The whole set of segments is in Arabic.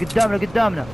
قدامنا قدامنا.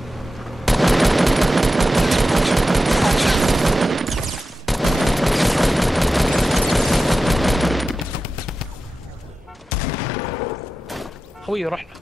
خوي رحنا.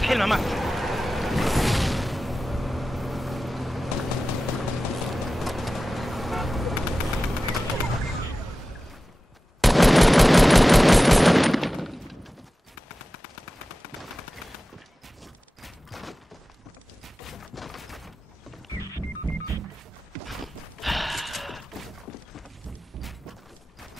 الحين ما مات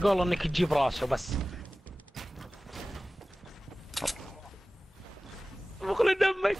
القول انك تجيب راسه بس. بخل دمك.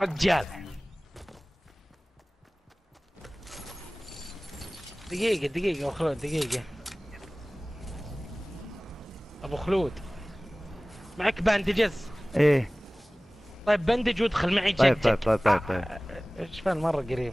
رجال. دقيقة دقيقة أبو خلود دقيقة. أبو خلود. معك باندجز إيه. طيب بندج وادخل معي طيب جك. طيب طيب طيب طيب. إيش فان مرة قريب.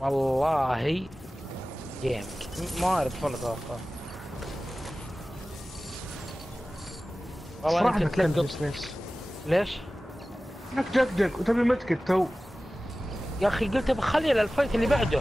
والله جيمك ما أعرف ولا أتوقع. والله صراحة قط- سبيس ليش؟ انك جدك وتبي متكت تو. يا أخي قلت بخلي للفايت اللي بعده.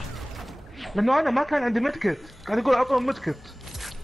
لأنه أنا ما كان عندي متكت قاعد يقول اعطوهم متكت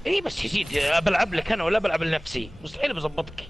إي بس يزيد بلعب لك أنا ولا بلعب لنفسي. مستحيل بظبطك.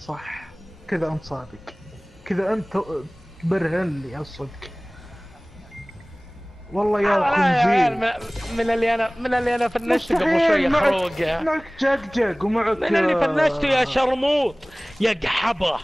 صح. كذا أنت صادق. كذا أنت تبرهن لي الصدق والله يا آه، خنزير من- من اللي أنا من اللي أنا فنشته قبل مستحيل شوية معك- معك جقجق ومعك من اللي آه، فنشته يا شرموط. يا قحبة.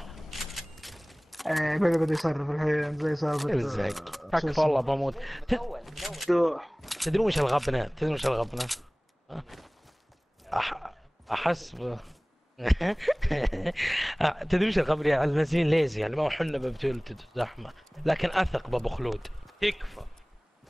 إيه بدا بدا يصرف الحين زي شو تكفى اسمه؟ والله بموت. تدرون وش الغبنة؟ تدرون وش الغبنة؟ أح... أحس ب... تدري وش الغبنة؟ يا المزين ليزي يعني ما هو حنا ببتولت زحمة. لكن أثق بأبو خلود. تكفى.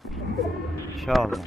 إن شاء الله.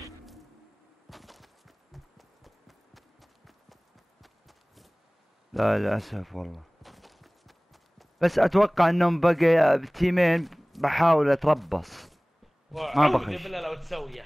لا للأسف والله. بس أتوقع إنهم بقي تيمين بحاول أتربص. ما بخش. بالله لو تسوي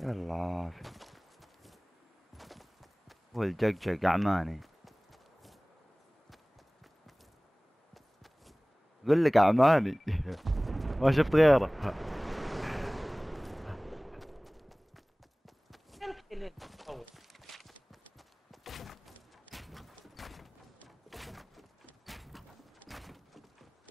يلا عافية. والجقجق عماني. قل لك عماني. ما شفت غيره.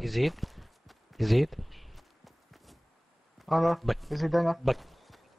يزيد؟ يزيد؟ أنا بك. يزيد أنا؟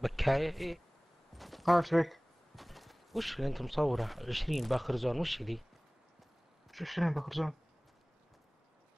بكاية إيه؟ ها إيش فيك؟ وش اللي أنت مصورة 20 باخر زون وش ذي شو شنو بخرجون؟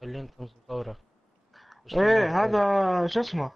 اللي وش اللي إيه هذا شو اسمه؟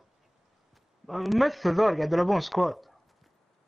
ممثل ذول قاعد يلعبون سكواد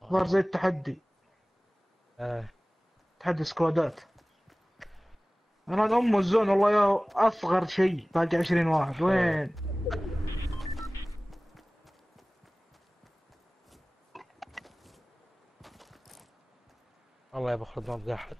ظهر زي التحدي آه. تحدي سكوادات أنا ام الزون والله يا أصغر شيء باقي 20 واحد وين؟ والله يا خلود ما بقى أحد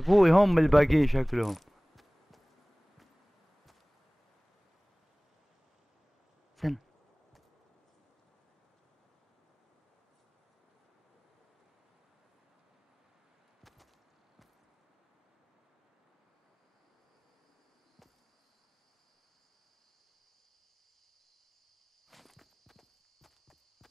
أبوي هم الباقيين شكلهم.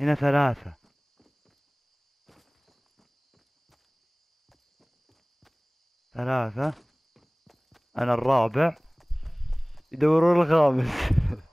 هنا ثلاثة. ثلاثة. أنا الرابع. يدورون الخامس.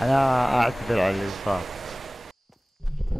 أنا أعتذر على اللي صار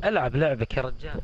ألعب لعبك يا رجال.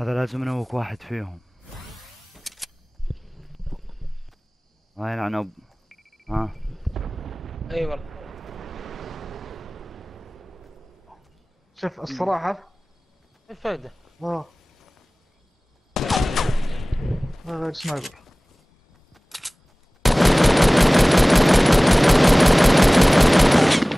هذا لازم نوك واحد فيهم وين عنب ها اي والله شوف الصراحة إيش الفائدة؟ آه هذا سنايبر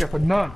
يا فنان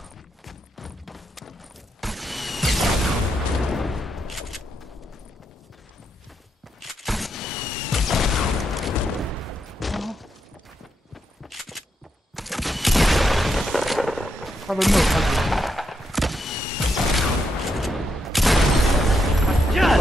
هذا النور حقه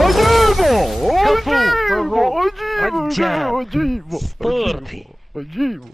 اجيبه كفو. اجيبه رجال. اجيبه اسطورتي اجيبه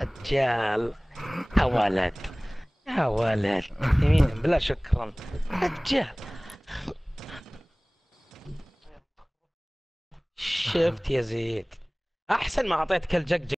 رجال يا ولد يمين بلا شكرا رجال شفت يا زيد؟ أحسن ما أعطيتك الجقجق